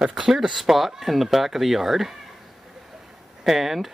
I've cleared a spot in the back of the yard and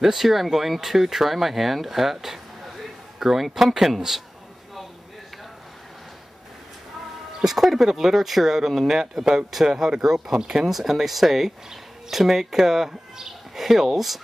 this year I'm going to try my hand at growing pumpkins. There's quite a bit of literature out on the net about uh, how to grow pumpkins and they say to make uh, hills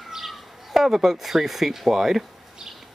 of about three feet wide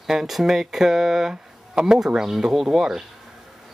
and to make uh, a moat around them to hold water.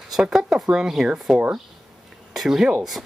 So I've got enough room here for two hills.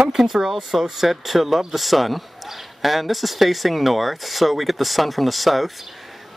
Pumpkins are also said to love the sun and this is facing north so we get the sun from the south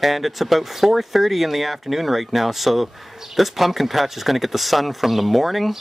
and it's about 4.30 in the afternoon right now so this pumpkin patch is going to get the sun from the morning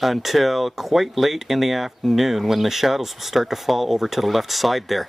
until quite late in the afternoon when the shadows will start to fall over to the left side there.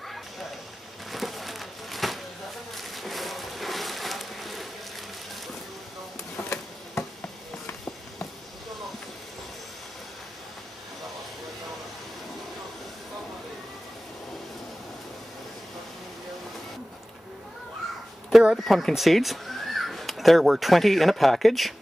There are the pumpkin seeds. There were 20 in a package.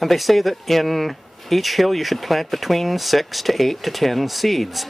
And they say that in each hill you should plant between 6 to 8 to 10 seeds.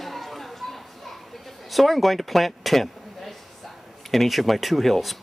So I'm going to plant 10 in each of my two hills.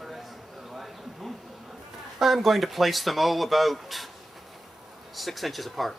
I'm going to place them, oh, about 6 inches apart.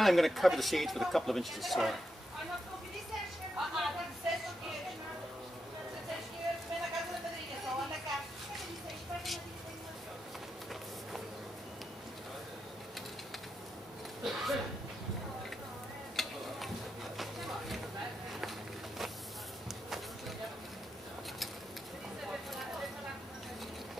I'm going to cover the seeds with a couple of inches of soil.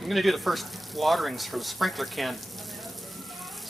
I'm going to do the first waterings from a sprinkler can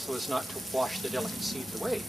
so as not to wash the delicate seeds away.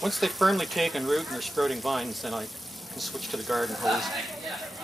Once they've firmly taken root and they're sprouting vines, then I can switch to the garden hose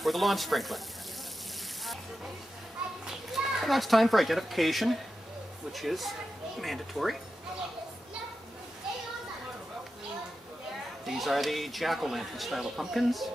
or the lawn sprinkler. now it's time for identification, which is mandatory. These are the jack-o'-lantern style of pumpkins,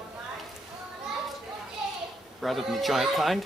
rather than the giant kind,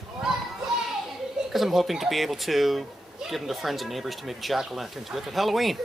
because I'm hoping to be able to give them to friends and neighbors to make jack-o'-lanterns with at Halloween.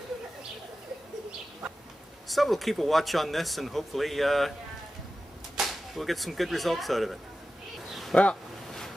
So we'll keep a watch on this and hopefully uh, we'll get some good results out of it. Well,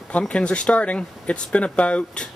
pumpkins are starting. It's been about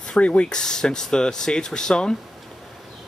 three weeks since the seeds were sown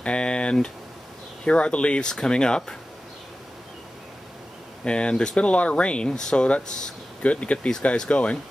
and here are the leaves coming up and there's been a lot of rain so that's good to get these guys going.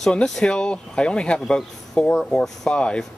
So in this hill, I only have about four or five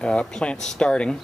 uh, plants starting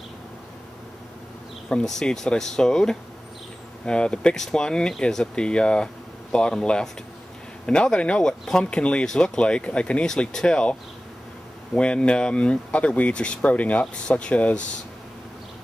from the seeds that I sowed. Uh, the biggest one is at the uh, bottom left. And now that I know what pumpkin leaves look like, I can easily tell when um, other weeds are sprouting up, such as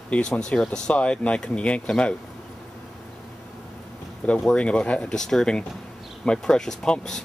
these ones here at the side, and I can yank them out without worrying about disturbing my precious pumps.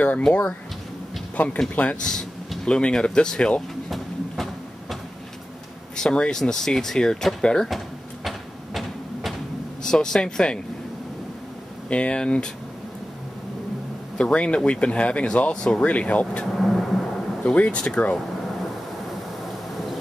There are more pumpkin plants blooming out of this hill. For some reason the seeds here took better. So same thing. And the rain that we've been having has also really helped the weeds to grow.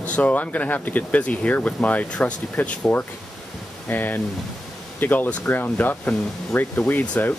So I'm going to have to get busy here with my trusty pitchfork and dig all this ground up and rake the weeds out.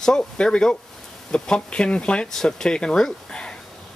So there we go. The pumpkin plants have taken root.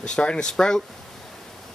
They're starting to sprout.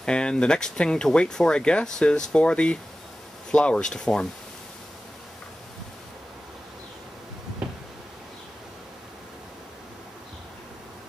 And the next thing to wait for, I guess, is for the flowers to form.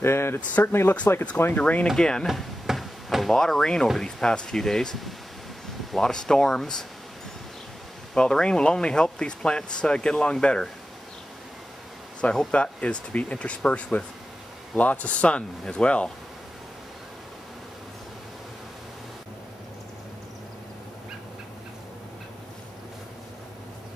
And it certainly looks like it's going to rain again. A lot of rain over these past few days. A lot of storms. Well, the rain will only help these plants uh, get along better. So I hope that is to be interspersed with lots of sun as well.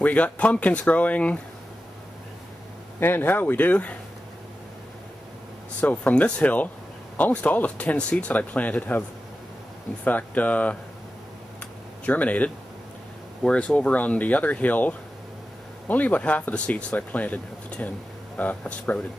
We got pumpkins growing and how we do. So from this hill, almost all of 10 seeds that I planted have, in fact, uh, germinated. Whereas over on the other hill, only about half of the seeds that I planted of the 10 uh, have sprouted.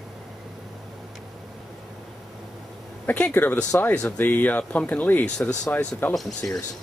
I can't get over the size of the uh, pumpkin leaves. They're the size of elephant's ears.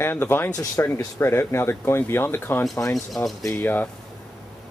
And the vines are starting to spread out. Now they're going beyond the confines of the uh,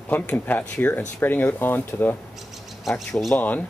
pumpkin patch here and spreading out onto the actual lawn.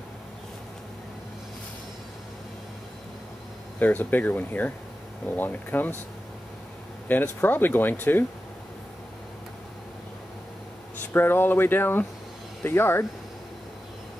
There's a bigger one here, and along it comes. And it's probably going to spread all the way down the yard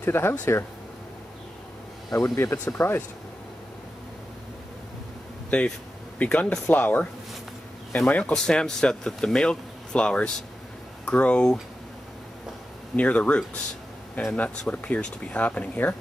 to the house here. I wouldn't be a bit surprised. They've begun to flower, and my Uncle Sam said that the male flowers grow near the roots, and that's what appears to be happening here.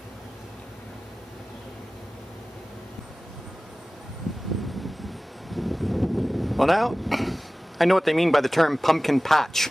Well now, I know what they mean by the term pumpkin patch.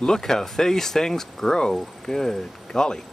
Look how these things grow. Good golly.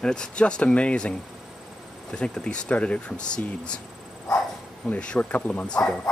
And it's just amazing to think that these started out from seeds only a short couple of months ago.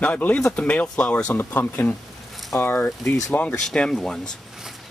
Now I believe that the male flowers on the pumpkin are these longer stemmed ones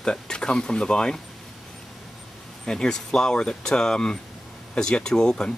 that come from the vine. And here's a flower that um, has yet to open.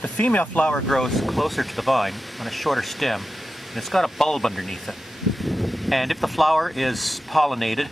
The female flower grows closer to the vine on a shorter stem and it's got a bulb underneath it. And if the flower is pollinated,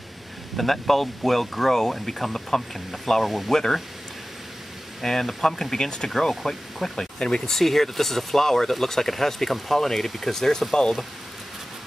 then that bulb will grow and become the pumpkin. The flower will wither and the pumpkin begins to grow quite quickly. And we can see here that this is a flower that looks like it has become pollinated because there's the bulb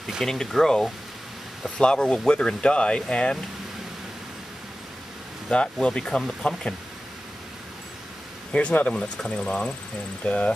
beginning to grow. The flower will wither and die and that will become the pumpkin. Here's another one that's coming along, and uh,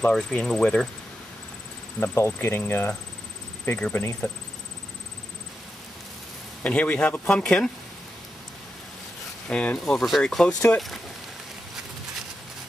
flowers beginning to wither, and the bulb getting uh, bigger beneath it. And here we have a pumpkin, and over very close to it,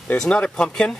there's another pumpkin.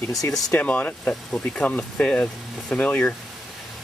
You can see the stem on it that will become the, the familiar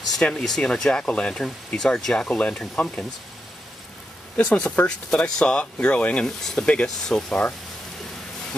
stem that you see on a jack-o'-lantern. These are jack-o'-lantern pumpkins. This one's the first that I saw growing, and it's the biggest so far.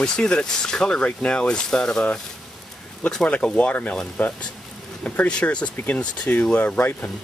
We see that its color right now is that of a, looks more like a watermelon, but I'm pretty sure as this begins to uh, ripen,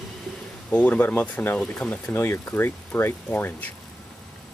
oh, in about a month from now, it'll become the familiar great bright orange.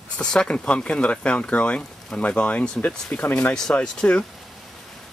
It's the second pumpkin that I found growing on my vines, and it's becoming a nice size too.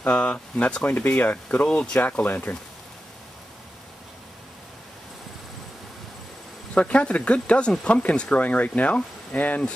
Uh, and that's going to be a good old jack-o'-lantern. So I've counted a good dozen pumpkins growing right now, and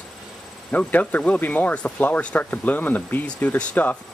no doubt there will be more as the flowers start to bloom and the bees do their stuff.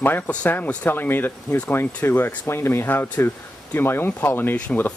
My Uncle Sam was telling me that he was going to uh, explain to me how to do my own pollination with a,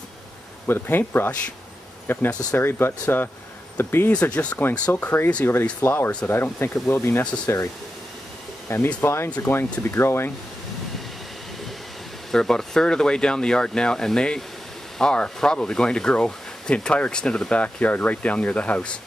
with a paintbrush, if necessary, but uh, the bees are just going so crazy over these flowers that I don't think it will be necessary. And these vines are going to be growing. They're about a third of the way down the yard now, and they are probably going to grow the entire extent of the backyard right down near the house.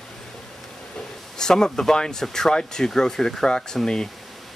Some of the vines have tried to grow through the cracks in the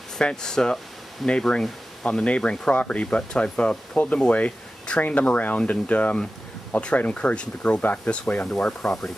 fence uh, neighboring on the neighboring property, but I've uh, pulled them away, trained them around, and um, I'll try to encourage them to grow back this way onto our property.